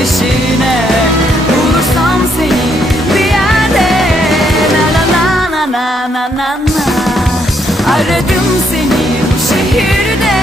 peşine. Bulursam seni bir yerde. Na na na na na na na Aradım seni bu şehirde.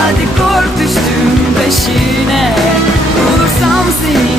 Hadi kork düştüm peşine. Bulursam seni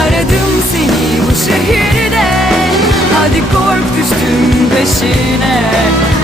Aradım seni bu şehirde Hadi kork düştüm peşine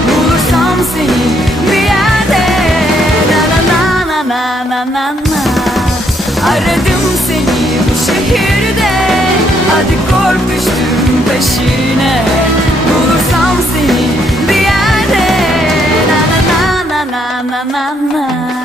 Bulursam seni bir yerde Na na na na na na na na Aradım seni bu şehirde Hadi kork düştüm peşine Bulursam seni bir yerde Na na na na na na na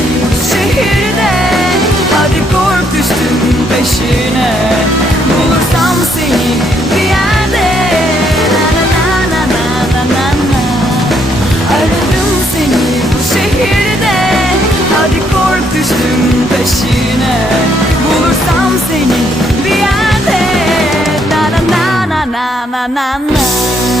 na na na na